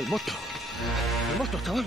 El monstruo. El monstruo, chaval.